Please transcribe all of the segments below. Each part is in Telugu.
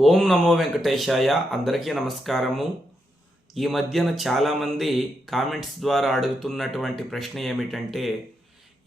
ఓం నమో వెంకటేశాయ. అందరికీ నమస్కారము. ఈ మధ్యన చాలామంది కామెంట్స్ ద్వారా అడుగుతున్నటువంటి ప్రశ్న ఏమిటంటే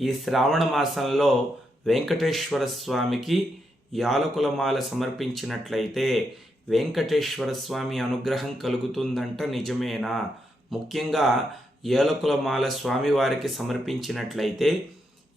ఈ శ్రావణ మాసంలో వెంకటేశ్వర స్వామికి యాలకులమాల సమర్పించినట్లయితే వెంకటేశ్వర స్వామి అనుగ్రహం కలుగుతుందంట నిజమేనా? ముఖ్యంగా ఏలకుల మాల స్వామివారికి సమర్పించినట్లయితే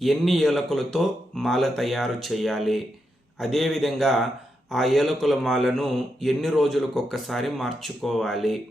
ఎన్ని ఏలకులతో మాల తయారు చేయాలి? అదేవిధంగా ఆ ఏలకుల మాలను ఎన్ని రోజులకొక్కసారి మార్చుకోవాలి?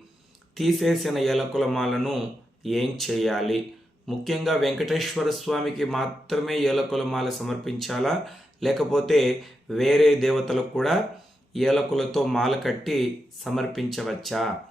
తీసేసిన ఏలకుల మాలను ఏం చేయాలి? ముఖ్యంగా వెంకటేశ్వర స్వామికి మాత్రమే ఏలకుల మాల సమర్పించాలా? లేకపోతే వేరే దేవతలకు కూడా ఏలకులతో మాల కట్టి సమర్పించవచ్చా?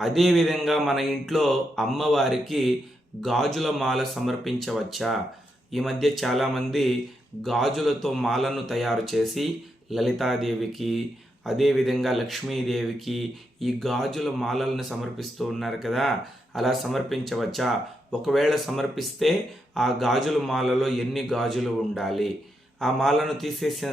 అదేవిధంగా మన ఇంట్లో అమ్మవారికి గాజుల మాల సమర్పించవచ్చా? ఈ మధ్య చాలామంది గాజులతో మాలను తయారు చేసి లలితాదేవికి అదేవిధంగా లక్ష్మీదేవికి ఈ గాజుల మాలలను సమర్పిస్తూ ఉన్నారు కదా. అలా సమర్పించవచ్చా? ఒకవేళ సమర్పిస్తే ఆ గాజుల మాలలో ఎన్ని గాజులు ఉండాలి? ఆ మాలను తీసేసిన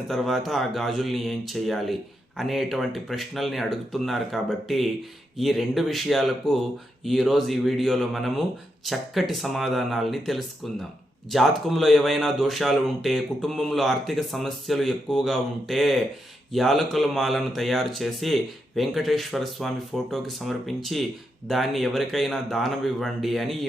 తర్వాత ఆ గాజుల్ని ఏం చేయాలి? అనేటువంటి ప్రశ్నల్ని అడుగుతున్నారు కాబట్టి ఈ రెండు విషయాలకు ఈరోజు ఈ వీడియోలో మనము చక్కటి సమాధానాల్ని తెలుసుకుందాం. జాతకంలో ఏవైనా దోషాలు ఉంటే కుటుంబంలో ఆర్థిక సమస్యలు ఎక్కువగా ఉంటే యాలకుల మాలను తయారు చేసి వెంకటేశ్వర స్వామి ఫోటోకి సమర్పించి దాన్ని ఎవరికైనా దానం ఇవ్వండి అని ఈ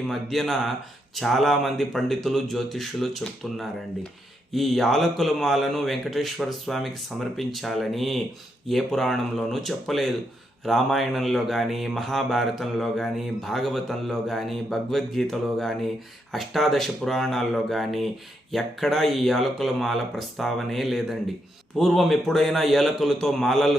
మధ్యన చాలామంది పండితులు జ్యోతిష్యులు చెప్తున్నారండి. ఈ యాలకుల మాలను వెంకటేశ్వర స్వామికి సమర్పించాలని ఏ పురాణంలోనూ చెప్పలేదు. రామాయణంలో కానీ మహాభారతంలో కానీ భాగవతంలో కానీ భగవద్గీతలో కానీ అష్టాదశ పురాణాల్లో కానీ ఎక్కడా ఈ యాలకుల మాల ప్రస్తావనే లేదండి. పూర్వం ఎప్పుడైనా ఏలకులతో మాలలు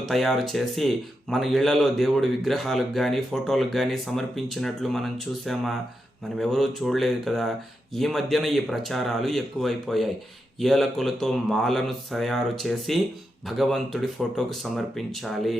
తయారు చేసి మన ఇళ్ళలో దేవుడి విగ్రహాలకు కానీ ఫోటోలకు కానీ సమర్పించినట్లు మనం చూసామా? మనం ఎవరూ చూడలేదు కదా. ఈ మధ్యన ఈ ప్రచారాలు ఎక్కువైపోయాయి. ఏలకులతో మాలను తయారు చేసి భగవంతుడి ఫోటోకు సమర్పించాలి.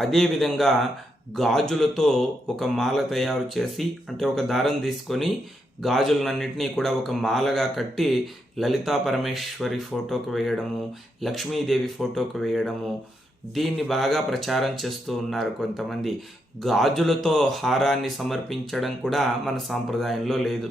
అదేవిధంగా గాజులతో ఒక మాల తయారు చేసి అంటే ఒక దారం తీసుకొని గాజులన్నింటినీ కూడా ఒక మాలగా కట్టి లలితా పరమేశ్వరి ఫోటోకు వేయడము లక్ష్మీదేవి ఫోటోకు వేయడము దీన్ని బాగా ప్రచారం చేస్తూ ఉన్నారు కొంతమంది. గాజులతో హారాన్ని సమర్పించడం కూడా మన సాంప్రదాయంలో లేదు.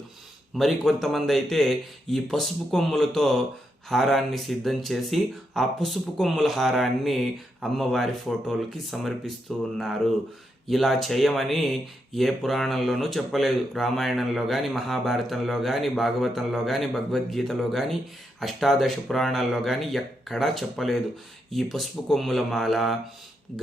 మరి కొంతమంది అయితే ఈ పసుపు కొమ్ములతో హారాన్ని సిద్ధం చేసి ఆ పసుపు కొమ్ముల హారాన్ని అమ్మవారి ఫోటోలకి సమర్పిస్తూ ఉన్నారు. ఇలా చేయమని ఏ పురాణంలోనూ చెప్పలేదు. రామాయణంలో కానీ మహాభారతంలో కానీ భాగవతంలో కానీ భగవద్గీతలో కానీ అష్టాదశ పురాణాల్లో కానీ ఎక్కడా చెప్పలేదు. ఈ పసుపు కొమ్ముల మాల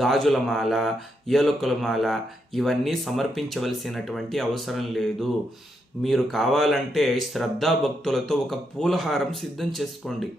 గాజుల మాల ఏలుకల మాల ఇవన్నీ సమర్పించవలసినటువంటి అవసరం లేదు. మీరు కావాలంటే శ్రద్ధాభక్తులతో ఒక పూలహారం సిద్ధం చేసుకోండి.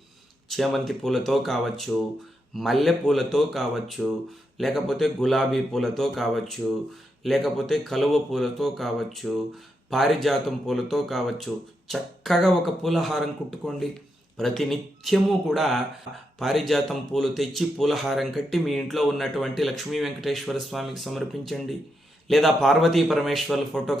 చేమంతి పూలతో కావచ్చు మల్లె పూలతో కావచ్చు లేకపోతే గులాబీ పూలతో కావచ్చు లేకపోతే కలువ పూలతో కావచ్చు పారిజాతం పూలతో కావచ్చు. చక్కగా ఒక పూలహారం కుట్టుకోండి. ప్రతినిత్యము కూడా పారిజాతం పూలు తెచ్చి పూలహారం కట్టి మీ ఇంట్లో ఉన్నటువంటి లక్ష్మీ వెంకటేశ్వర స్వామికి సమర్పించండి. లేదా పార్వతీ పరమేశ్వరుల ఫోటోకి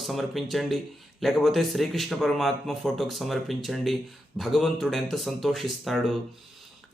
సమర్పించండి. లేకపోతే శ్రీకృష్ణ పరమాత్మ ఫోటోకి సమర్పించండి. భగవంతుడు ఎంత సంతోషిస్తాడు.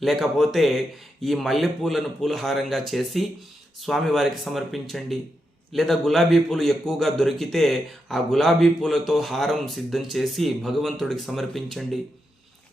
లేకపోతే ఈ మల్లెపూలను పూలహారంగా చేసి స్వామివారికి సమర్పించండి. లేదా గులాబీ పూలు ఎక్కువగా దొరికితే ఆ గులాబీ పూలతో హారం సిద్ధం చేసి భగవంతుడికి సమర్పించండి.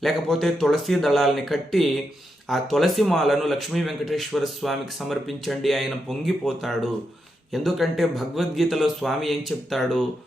లేకపోతే తులసి దళాలని కట్టి ఆ తులసి మాలను లక్ష్మీ వెంకటేశ్వర స్వామికి సమర్పించండి. ఆయన పొంగిపోతాడు. ఎందుకంటే భగవద్గీతలో స్వామి ఏం చెప్తాడు?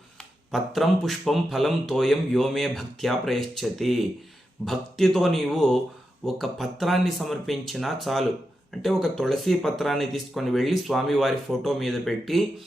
పత్రం పుష్పం ఫలం తోయం యోమే భక్త్యా ప్రయశ్చతి భక్తితో నీవు ఒక పత్రాన్ని సమర్పించినా చాలు. అంటే ఒక తులసి పత్రాన్ని తీసుకొని వెళ్ళి స్వామివారి ఫోటో మీద పెట్టి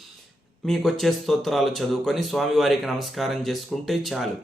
మీకు వచ్చే స్తోత్రాలు చదువుకొని స్వామివారికి నమస్కారం చేసుకుంటే చాలు.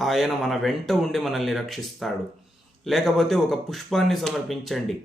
ఆయన మన వెంట ఉండి మనల్ని రక్షిస్తాడు. లేకపోతే ఒక పుష్పాన్ని సమర్పించండి.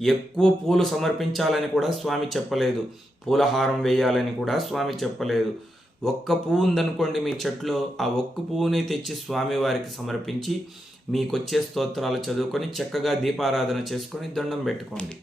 ఎక్కువ పూలు సమర్పించాలని కూడా స్వామి చెప్పలేదు. పూలహారం వేయాలని కూడా స్వామి చెప్పలేదు. ఒక్క పువ్వు ఉందనుకోండి మీ చెట్లో ఆ ఒక్క పువ్వుని తెచ్చి స్వామివారికి సమర్పించి మీకు వచ్చే స్తోత్రాలు చదువుకొని చక్కగా దీపారాధన చేసుకొని దండం పెట్టుకోండి.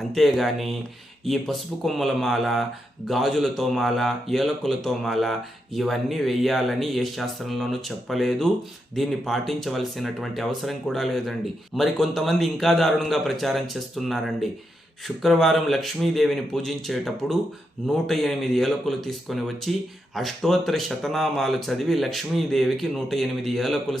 అంతేగాని ఈ పసుపు కొమ్మల మాల గాజులతో మాల ఏలకులతో మాల ఇవన్నీ వెయ్యాలని ఏ శాస్త్రంలోనూ చెప్పలేదు. దీన్ని పాటించవలసినటువంటి అవసరం కూడా లేదండి. మరి కొంతమంది ఇంకా దారుణంగా ప్రచారం చేస్తున్నారండి. శుక్రవారం లక్ష్మీదేవిని పూజించేటప్పుడు నూట ఎనిమిది ఏలకులు తీసుకొని వచ్చి అష్టోత్తర శతనామాలు చదివి లక్ష్మీదేవికి నూట ఎనిమిది ఏలకులు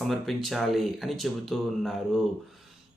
సమర్పించాలి అని చెబుతూ ఉన్నారు.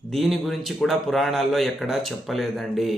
దీని గురించి కూడా పురాణాల్లో ఎక్కడా చెప్పలేదండి.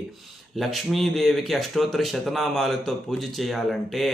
లక్ష్మీదేవికి అష్టోత్తర శతనామాలతో పూజ చేయాలంటే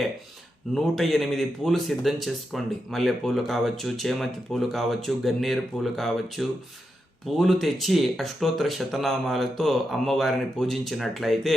నూట ఎనిమిది పూలు సిద్ధం చేసుకోండి. మల్లెపూలు కావచ్చు చేమంతి పూలు కావచ్చు గన్నేరు పూలు కావచ్చు పూలు తెచ్చి అష్టోత్తర శతనామాలతో అమ్మవారిని పూజించినట్లయితే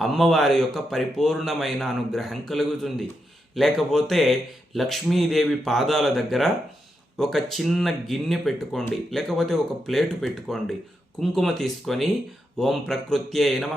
అమ్మవారి యొక్క పరిపూర్ణమైన అనుగ్రహం కలుగుతుంది. లేకపోతే లక్ష్మీదేవి పాదాల దగ్గర ఒక చిన్న గిన్నె పెట్టుకోండి. లేకపోతే ఒక ప్లేటు పెట్టుకోండి. కుంకుమ తీసుకొని ఓం ప్రకృత్యే నమ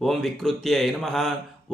ఓం వికృత్యే నమ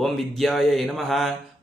ఓం విద్యాయ నమ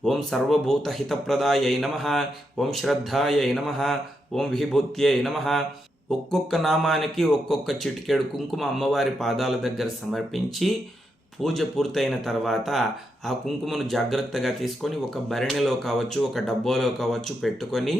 ఓం సర్వభూతహితప్రదాయ నమ ఓం శ్రద్ధాయ నమ ఓం విభూత్యై నమ. ఒక్కొక్క నామానికి ఒక్కొక్క చిటికెడు కుంకుమ అమ్మవారి పాదాల దగ్గర సమర్పించి పూజ పూర్తయిన తర్వాత ఆ కుంకుమను జాగ్రత్తగా తీసుకొని ఒక భరణిలో కావచ్చు ఒక డబ్బాలో కావచ్చు పెట్టుకొని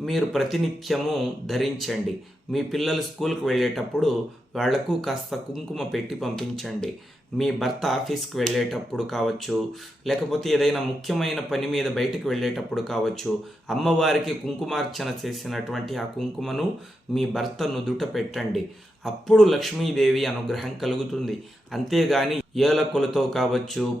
మీరు ప్రతినిత్యము ధరించండి. మీ పిల్లలు స్కూల్కి వెళ్ళేటప్పుడు వాళ్ళకు కాస్త కుంకుమ పెట్టి పంపించండి. మీ భర్త ఆఫీస్కి వెళ్ళేటప్పుడు కావచ్చు లేకపోతే ఏదైనా ముఖ్యమైన పని మీద బయటకు వెళ్ళేటప్పుడు కావచ్చు అమ్మవారికి కుంకుమార్చన చేసినటువంటి ఆ కుంకుమను మీ భర్త నుదుట పెట్టండి. అప్పుడు లక్ష్మీదేవి అనుగ్రహం కలుగుతుంది. అంతేగాని ఏలకులతో కావచ్చు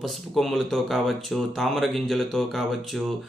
పసుపు కొమ్ములతో కావచ్చు తామర గింజలతో కావచ్చు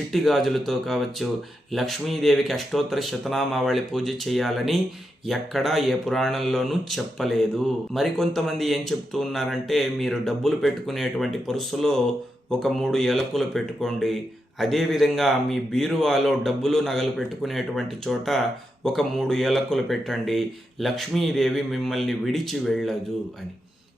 చిట్టి గాజులతో కావచ్చు లక్ష్మీదేవికి అష్టోత్తర శతనామావళి పూజ చేయాలని ఎక్కడా ఏ పురాణంలోనూ చెప్పలేదు. మరికొంతమంది ఏం చెప్తూ ఉన్నారంటే మీరు డబ్బులు పెట్టుకునేటువంటి పరుసులో ఒక మూడు ఎలకులు పెట్టుకోండి. అదేవిధంగా మీ బీరువాలో డబ్బులు నగలు పెట్టుకునేటువంటి చోట ఒక మూడు ఏలకులు పెట్టండి. లక్ష్మీదేవి మిమ్మల్ని విడిచి వెళ్ళదు అని.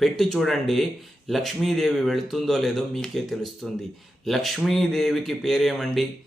పెట్టి చూడండి లక్ష్మీదేవి వెళుతుందో లేదో మీకే తెలుస్తుంది. లక్ష్మీదేవికి పేరేమండి?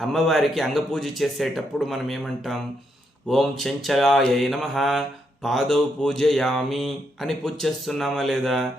అమ్మవారికి అంగపూజ చేసేటప్పుడు మనం ఏమంటాం ఓం చెంచలాయ నమ పాదవు పూజయామి అని పూజ చేస్తున్నామా లేదా?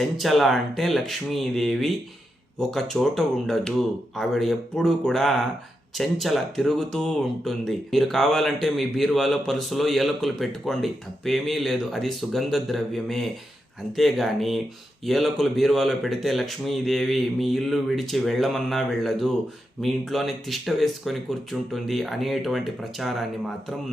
చెంచల అంటే లక్ష్మీదేవి ఒక చోట ఉండదు. ఆవిడ ఎప్పుడూ కూడా చెంచల తిరుగుతూ ఉంటుంది. మీరు కావాలంటే మీ బీరువాలో పరుసులో ఏలకులు పెట్టుకోండి. తప్పేమీ లేదు. అది సుగంధ ద్రవ్యమే. అంతేగాని ఏలకులు బీరువాలో పెడితే లక్ష్మీదేవి మీ ఇల్లు విడిచి వెళ్ళమన్నా వెళ్ళదు మీ ఇంట్లోనే తిష్ట వేసుకొని కూర్చుంటుంది అనేటువంటి ప్రచారాన్ని మాత్రం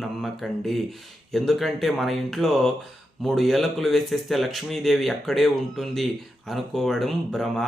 నమ్మకండి. ఎందుకంటే మన ఇంట్లో మూడు ఏలకులు వేసేస్తే లక్ష్మీదేవి అక్కడే ఉంటుంది అనుకోవడం భ్రమ.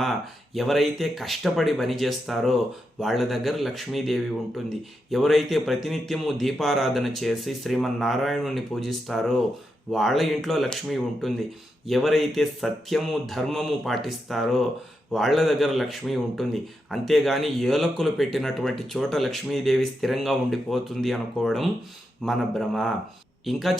ఎవరైతే కష్టపడి పని చేస్తారో వాళ్ళ దగ్గర లక్ష్మీదేవి ఉంటుంది. ఎవరైతే ప్రతినిత్యము దీపారాధన చేసి శ్రీమన్నారాయణుని పూజిస్తారో వాళ్ళ ఇంట్లో లక్ష్మి ఉంటుంది. ఎవరైతే సత్యము ధర్మము పాటిస్తారో వాళ్ళ దగ్గర లక్ష్మి ఉంటుంది. అంతేగాని ఏలక్కులు పెట్టినటువంటి చోట లక్ష్మీదేవి స్థిరంగా ఉండిపోతుంది అనుకోవడం మన భ్రమ. ఇంకా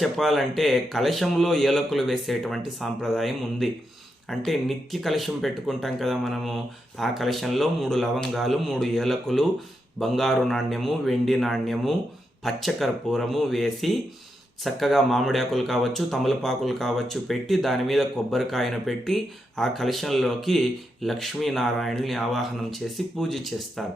చెప్పాలంటే కలశంలో ఏలకులు వేసేటువంటి సాంప్రదాయం ఉంది. అంటే నిత్య కలశం పెట్టుకుంటాం కదా మనము. ఆ కలశంలో మూడు లవంగాలు మూడు ఏలకులు బంగారు నాణ్యము వెండి నాణ్యము పచ్చకర్పూరము వేసి చక్కగా మామిడి ఆకులు కావచ్చు తమలపాకులు కావచ్చు పెట్టి దాని మీద కొబ్బరికాయను పెట్టి ఆ కలశంలోకి లక్ష్మీనారాయణుని ఆవాహనం చేసి పూజ చేస్తారు.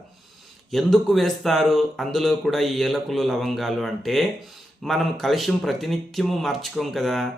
ఎందుకు వేస్తారు? అందులో కూడా ఈ ఏలకులు లవంగాలు అంటే మనం కలశం ప్రతినిత్యము మార్చుకోం కదా.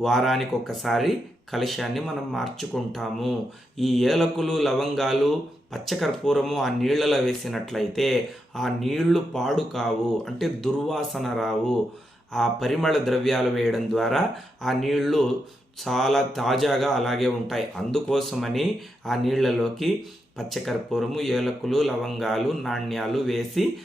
వారానికి ఒక్కసారి కలశాన్ని మనం మార్చుకుంటాము. ఈ ఏలకులు లవంగాలు పచ్చకర్పూరము ఆ నీళ్ళలో వేసినట్లయితే ఆ నీళ్ళు పాడు కావు అంటే దుర్వాసన రావు. ఆ పరిమళ ద్రవ్యాలు వేయడం ద్వారా ఆ నీళ్ళు చాలా తాజాగా అలాగే ఉంటాయి. అందుకోసమని ఆ నీళ్ళలోకి పచ్చకర్పూరము ఏలకులు లవంగాలు నాణ్యాలు వేసి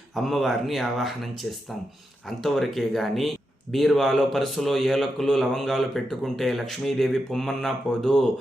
అమ్మవారిని ఆవాహనం చేస్తాం. అంతవరకే కానీ బీరువాలో పరుసులో ఏలకులు లవంగాలు పెట్టుకుంటే లక్ష్మీదేవి పొమ్మన్నా పోదు.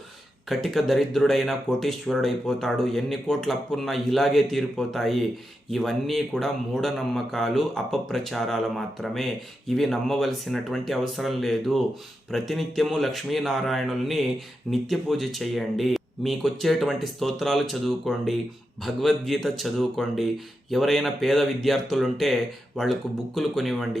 కటిక దరిద్రుడైన కోటీశ్వరుడైపోతాడు. ఎన్ని కోట్ల అప్పున్నా ఇలాగే తీరిపోతాయి. ఇవన్నీ కూడా మూఢనమ్మకాలు అపప్రచారాలు మాత్రమే. ఇవి నమ్మవలసినటువంటి అవసరం లేదు. ప్రతినిత్యము లక్ష్మీనారాయణుల్ని నిత్య పూజ చేయండి. మీకు వచ్చేటువంటి స్తోత్రాలు చదువుకోండి భగవద్గీత చదువుకోండి ఎవరైనా పేద విద్యార్థులు ఉంటే వాళ్ళకు బుక్కులు కొనివ్వండి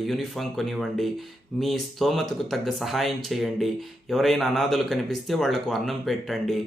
యూనిఫామ్ కొనివ్వండి మీ స్తోమతకు తగ్గ సహాయం చేయండి ఎవరైనా అనాథలు కనిపిస్తే వాళ్ళకు అన్నం పెట్టండి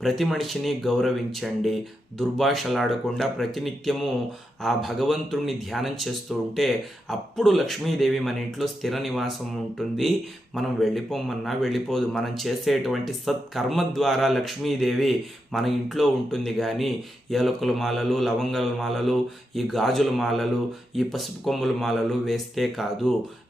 ప్రతి మనిషిని గౌరవించండి. దుర్భాషలాడకుండా ప్రతినిత్యము ఆ భగవంతుణ్ణి ధ్యానం చేస్తూ ఉంటే అప్పుడు లక్ష్మీదేవి మన ఇంట్లో స్థిర నివాసం ఉంటుంది. మనం వెళ్ళిపోమన్నా వెళ్ళిపోదు. మనం చేసేటువంటి సత్కర్మ ద్వారా లక్ష్మీదేవి మన ఇంట్లో ఉంటుంది కానీ ఏలకుల మాలలు లవంగల మాలలు ఈ గాజుల మాలలు ఈ పసుపు కొమ్ముల మాలలు వేస్తే కాదు.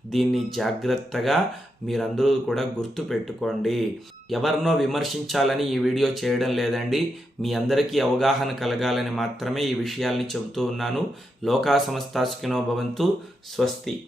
దీన్ని జాగ్రత్తగా మీరందరూ కూడా గుర్తు పెట్టుకోండి. ఎవరినో విమర్శించాలని ఈ వీడియో చేయడం లేదండి. మీ అందరికీ అవగాహన కలగాలని మాత్రమే ఈ విషయాల్ని చెబుతూ ఉన్నాను. లోకా సమస్తాసుకినో భవంతు. స్వస్తి.